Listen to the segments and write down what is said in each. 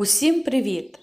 Усім привіт!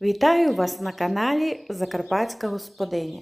Вітаю вас на каналі Закарпатська Господиня.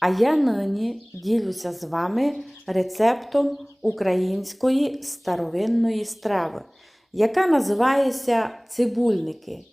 А я нині ділюся з вами рецептом української старовинної страви, яка називається цибульники.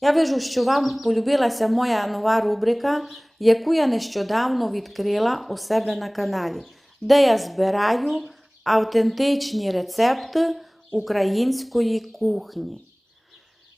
Я вижу, що вам полюбилася моя нова рубрика, яку я нещодавно відкрила у себе на каналі, де я збираю автентичні рецепти української кухні.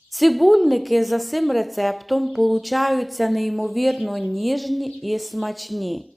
Цибульники за цим рецептом получаються неймовірно ніжні і смачні.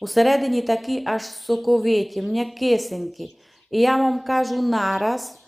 Усередині такі аж соковиті, м'якисенькі. І я вам кажу нараз,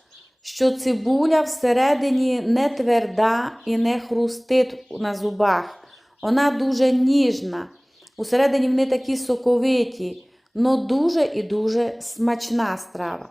що цибуля всередині не тверда і не хрустить на зубах. Вона дуже ніжна. Усередині вони такі соковиті, но дуже і дуже смачна страва.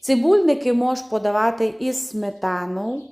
Цибульники можеш подавати із сметаною,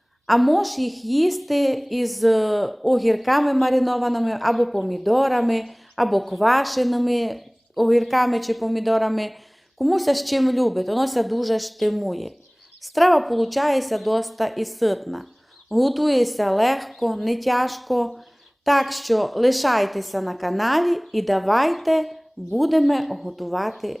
а можеш їх їсти із е, огірками маринованими, або помідорами, або квашеними огірками чи помідорами. Комусь з чим любить, воно ся дуже штимує. Страва виходить доста і ситна. Готується легко, не тяжко. Так що лишайтеся на каналі і давайте будемо готувати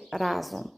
разом.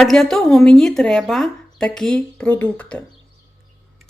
А для того мені треба такі продукти.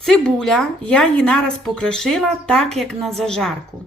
Цибуля, я її нараз покришила так, як на зажарку.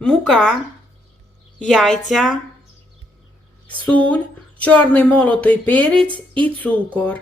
Мука, яйця, суль, чорний молотий перець і цукор,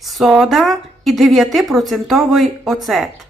сода і 9% оцет.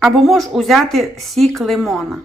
Або можеш узяти сік лимона.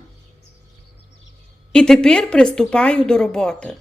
І тепер приступаю до роботи.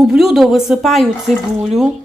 У блюдо висипаю цибулю,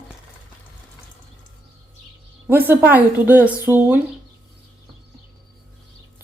висипаю туди суль,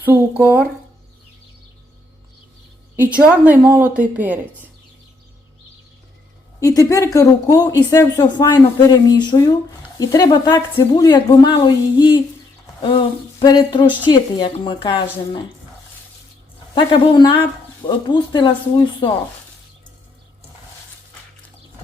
цукор і чорний молотий перець. І тепер рукою і все все файно перемішую. І треба так цибулю, якби мало її е, перетрощити, як ми кажемо. Так, аби вона пустила свій сок.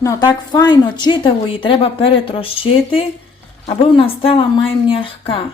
Ну, так файно читаво її треба перетрощити, аби вона стала май м'яка.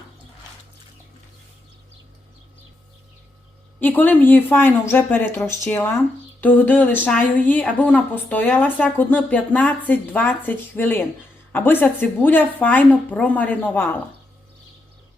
І коли б її файно вже перетрощила, тоді лишаю її, аби вона постоялася кудно 15-20 хвилин, аби ця цибуля файно промаринувала.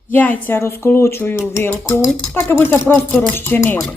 Яйця розколочую вилку, так аби це просто розчинили.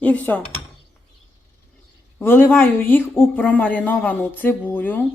І все. Виливаю їх у промариновану цибулю.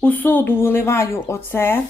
У соду виливаю оцет,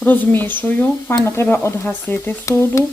розмішую. Файно треба одгасити соду.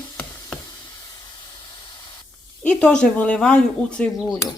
І теж виливаю у цибулю.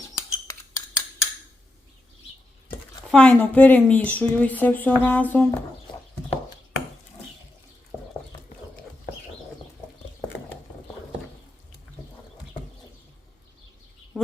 Файно перемішую все разом.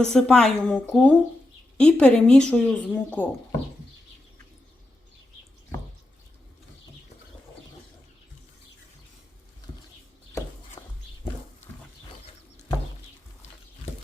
Висипаю муку і перемішую з мукою.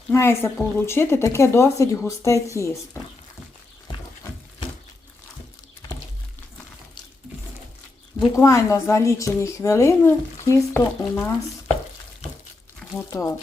Мається получити таке досить густе тісто. Буквально за лічені хвилини тісто у нас готове.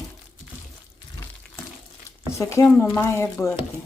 Таке воно має бути.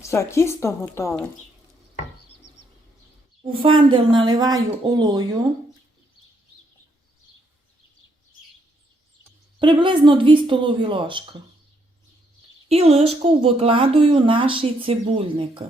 Все, тісто готове. У фандел наливаю олою. Приблизно 2 столові ложки. І лишку викладую наші цибульники.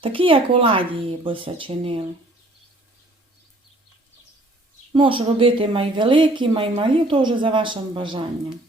Такі, як оладії бися чинили. Можеш робити май великі, май малі, то вже за вашим бажанням.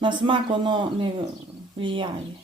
На смак воно не впливає.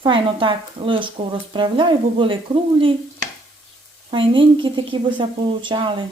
Файно так лишку розправляю, бо були круглі, файненькі такі бися получали.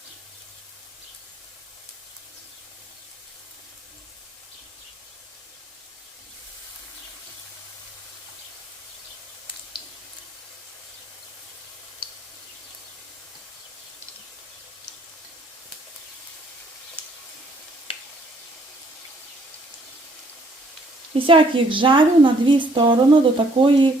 І всяких жарю на дві сторони до такої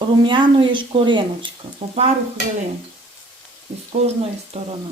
рум'яної шкориночки по пару хвилин із кожної сторони.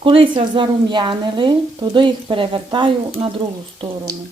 Коли ся зарум'янили, тоді їх перевертаю на другу сторону.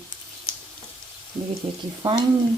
Дивіться, які файні.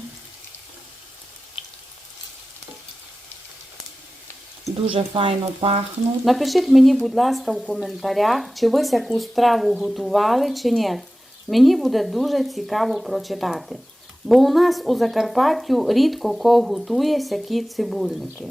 Дуже файно пахнуть. Напишіть мені, будь ласка, в коментарях, чи ви яку страву готували, чи ні. Мені буде дуже цікаво прочитати. Бо у нас у Закарпаттю рідко кого готує сякі цибульники.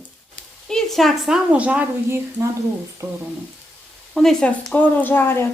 І так само жарю їх на другу сторону. Вони ся скоро жарять.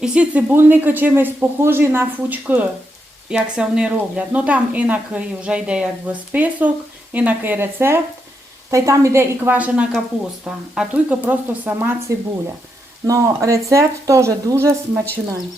І ці цибульники чимось похожі на фучки, як це вони роблять. Ну там інакий вже йде якби список, інакий рецепт. Та й там йде і квашена капуста, а туйка просто сама цибуля. Но рецепт теж дуже смачний.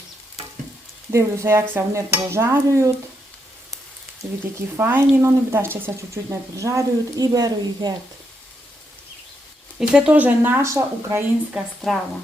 Дивлюся, як це вони прожарюють. Дивіться, які файні, ну не біда, ще це чуть-чуть не поджарюють і беру їх геть. І це теж наша українська страва.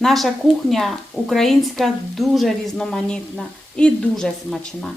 Наша кухня українська дуже різноманітна і дуже смачна.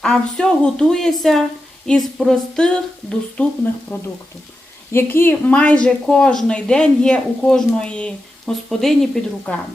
А все готується із простих доступних продуктів, які майже кожен день є у кожної господині під руками.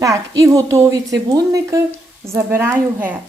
Так, і готові цибульники забираю гет.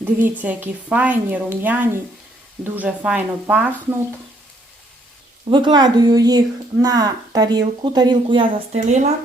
Дивіться, які файні, рум'яні, дуже файно пахнуть. Викладую їх на тарілку. Тарілку я застелила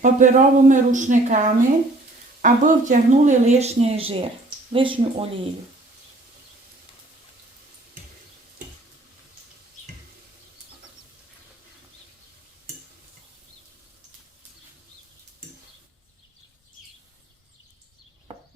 паперовими рушниками, аби втягнули лишній жир, лишню олію.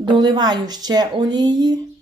Доливаю ще олії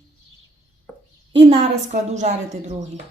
і нараз кладу жарити другий.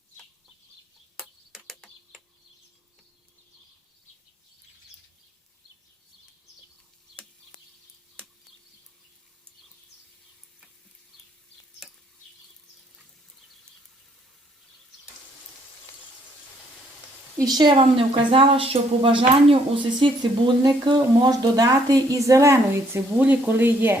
І ще я вам не вказала, що по бажанню у сесі цибульники можна додати і зеленої цибулі, коли є.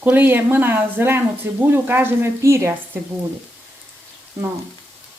Коли є, ми на зелену цибулю кажемо піря з цибулі. Ну.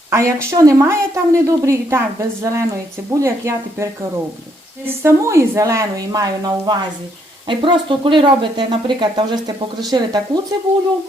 А якщо немає там недобрі, і так, без зеленої цибулі, як я тепер роблю. З самої зеленої маю на увазі. А просто коли робите, наприклад, та вже сте покришили таку цибулю,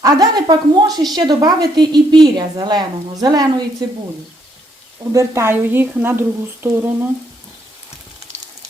а далі пак можеш ще додати і піря зеленого, зеленої цибулі. Обертаю їх на другу сторону.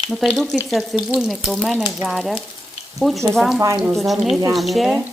Ну та йду під ця цибульника у мене жарять. Хочу Вже вам файно уточнити ще е,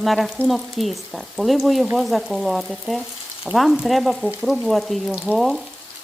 на рахунок тіста. Коли ви його заколотите, вам треба попробувати його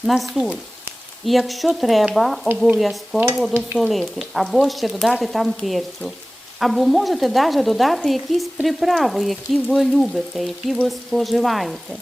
на суль. І якщо треба, обов'язково досолити, або ще додати там перцю. Або можете навіть додати якісь приправи, які ви любите, які ви споживаєте.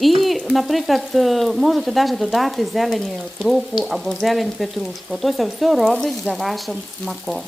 І, наприклад, е, можете навіть додати зелені кропу або зелень петрушку. Тобто все робить за вашим смаком.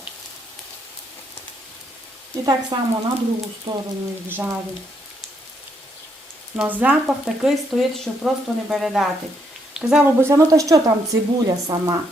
І так само на другу сторону їх жарю. Но запах такий стоїть, що просто не передати. Казало бися, ну та що там цибуля сама?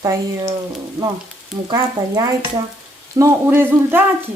Та й е, ну, мука та яйця. Ну у результаті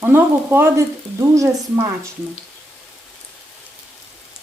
воно виходить дуже смачно.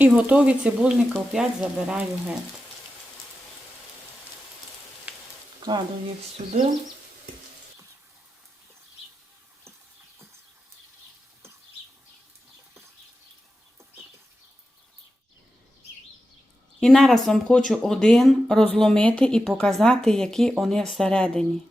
І готові цибульники опять забираю геть. Кладу їх сюди. І зараз вам хочу один розломити і показати, які вони всередині.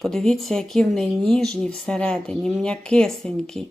Подивіться, які вони ніжні всередині, м'якисенькі.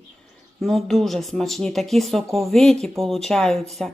Ну, дуже смачні, такі соковиті получаються.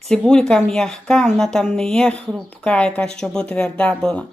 Цибулька м'яка, вона там не є хрупка, якась щоб тверда була.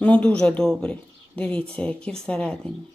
Ну, дуже добрі. Дивіться, які всередині.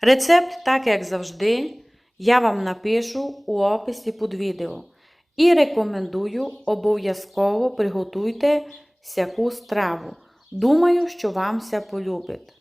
Рецепт, так як завжди, я вам напишу у описі під відео. І рекомендую обов'язково приготуйте сяку страву. Думаю, що вам ся полюбить.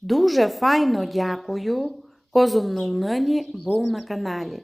Дуже файно дякую, козумну нині був на каналі.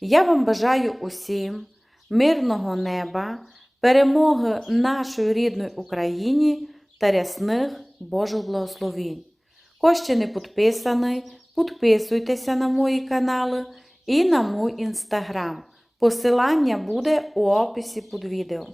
Я вам бажаю усім мирного неба, перемоги нашої рідної Україні та рясних Божих благословінь. Хто ще не підписаний, підписуйтеся на мої канали і на мій інстаграм. Посилання буде у описі під відео.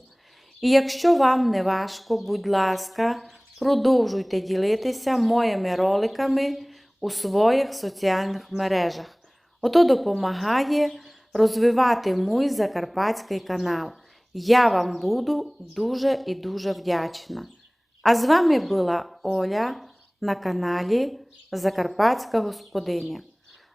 І якщо вам не важко, будь ласка, продовжуйте ділитися моїми роликами у своїх соціальних мережах. Ото допомагає розвивати мій закарпатський канал. Я вам буду дуже і дуже вдячна. А з вами була Оля на каналі Закарпатська Господиня.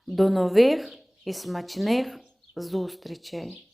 До нових і смачних зустрічей!